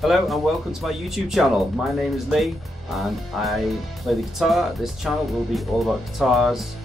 Hello and welcome to my YouTube channel. My name is Lee and I play the guitar. This channel will be all about guitars.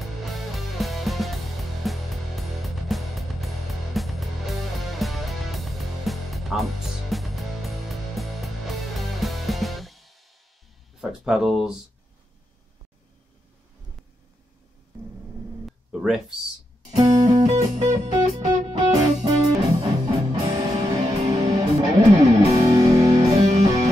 Amps. Effects pedals. The riffs.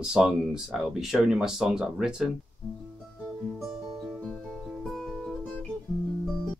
And songs. I will be showing you my songs I've written,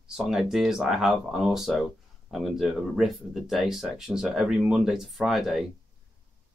song ideas that I have, and also I'm going to do a riff of the day section. So every Monday to Friday,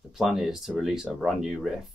the plan is to release a brand new riff.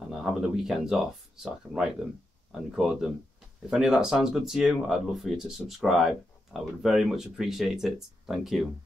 And I'm having the weekends off so I can write them and record them. If any of that sounds good to you, I'd love for you to subscribe. I would very much appreciate it. Thank you.